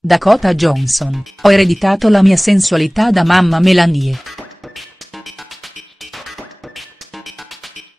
Dakota Johnson, ho ereditato la mia sensualità da mamma Melanie.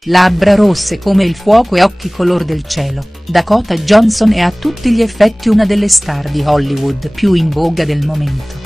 Labbra rosse come il fuoco e occhi color del cielo, Dakota Johnson è a tutti gli effetti una delle star di Hollywood più in voga del momento.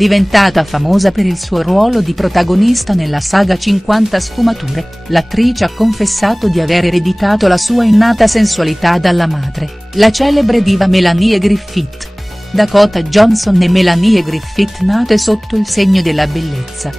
Diventata famosa per il suo ruolo di protagonista nella saga 50 sfumature, l'attrice ha confessato di aver ereditato la sua innata sensualità dalla madre, la celebre diva Melanie Griffith. Dakota Johnson e Melanie Griffith nate sotto il segno della bellezza.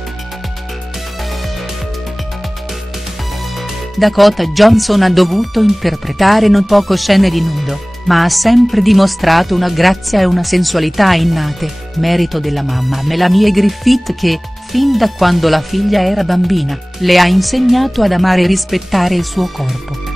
Dakota Johnson ha dovuto interpretare non poco scene di nudo ma ha sempre dimostrato una grazia e una sensualità innate, merito della mamma Melanie Griffith che, fin da quando la figlia era bambina, le ha insegnato ad amare e rispettare il suo corpo.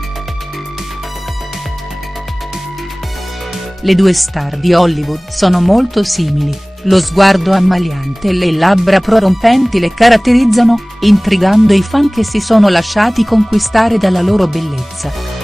Le due star di Hollywood sono molto simili, lo sguardo ammaliante e le labbra prorompenti le caratterizzano, intrigando i fan che si sono lasciati conquistare dalla loro bellezza.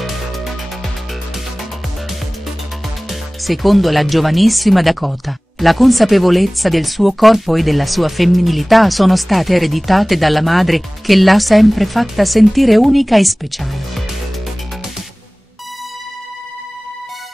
Secondo la giovanissima Dakota, la consapevolezza del suo corpo e della sua femminilità sono state ereditate dalla madre, che l'ha sempre fatta sentire unica e speciale.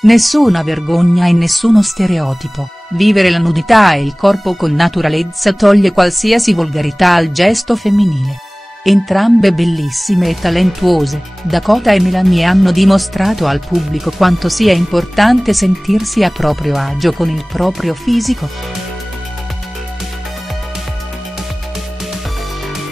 Nessuna vergogna e nessuno stereotipo, vivere la nudità e il corpo con naturalezza toglie qualsiasi volgarità al gesto femminile. Entrambe bellissime e talentuose, Dakota e Melanie hanno dimostrato al pubblico quanto sia importante sentirsi a proprio agio con il proprio fisico.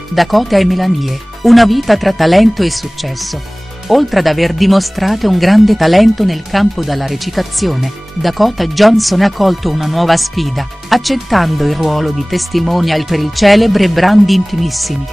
Dakota e Melanie, una vita tra talento e successo. Oltre ad aver dimostrato un grande talento nel campo della recitazione, Dakota Johnson ha colto una nuova sfida, accettando il ruolo di testimonial per il celebre brand Intimissimi.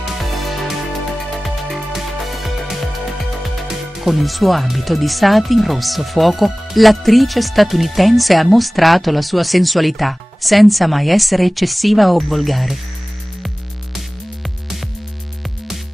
Con il suo abito di satin rosso fuoco, l'attrice statunitense ha mostrato la sua sensualità, senza mai essere eccessiva o volgare.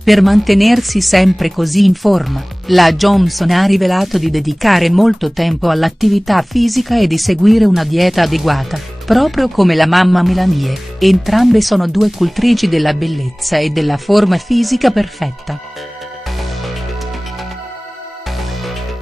Per mantenersi sempre così in forma, la Johnson ha rivelato di dedicare molto tempo all'attività fisica e di seguire una dieta adeguata, proprio come la mamma Melanie, entrambe sono due cultrici della bellezza e della forma fisica perfetta.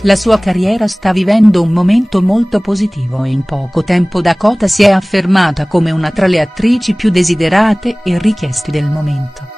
La sua carriera sta vivendo un momento molto positivo e in poco tempo Dakota si è affermata come una tra le attrici più desiderate e richieste del momento.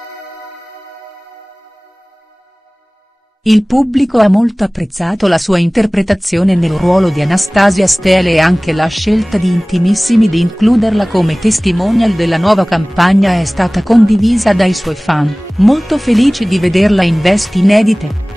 Il pubblico ha molto apprezzato la sua interpretazione nel ruolo di Anastasia Stele e anche la scelta di Intimissimi di includerla come testimonial della nuova campagna è stata condivisa dai suoi fan, molto felici di vederla in vesti inedite.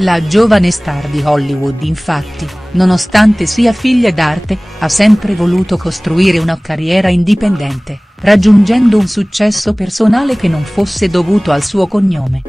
La giovane star di Hollywood infatti, nonostante sia figlia d'arte, ha sempre voluto costruire una carriera indipendente, raggiungendo un successo personale che non fosse dovuto al suo cognome.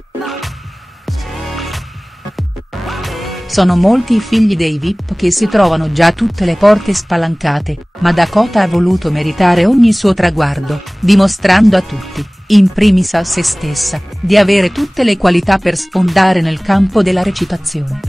Sono molti i figli dei VIP che si trovano già tutte le porte spalancate, ma Dakota ha voluto meritare ogni suo traguardo, dimostrando a tutti, in primis a se stessa, di avere tutte le qualità per sfondare nel campo della recitazione.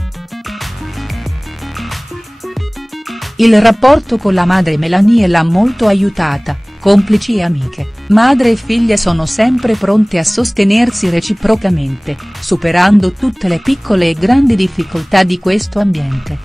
Il rapporto con la madre Melanie l'ha molto aiutata, complici e amiche, madre e figlia sono sempre pronte a sostenersi reciprocamente, superando tutte le piccole e grandi difficoltà di questo ambiente.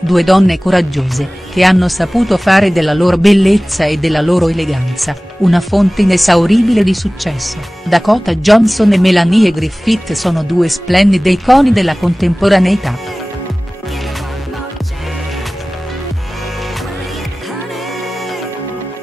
Due donne coraggiose, che hanno saputo fare della loro bellezza e della loro eleganza, una fonte inesauribile di successo. Dakota Johnson e Melanie Griffith sono due splendide iconi della contemporaneità.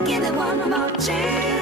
Give it one more chance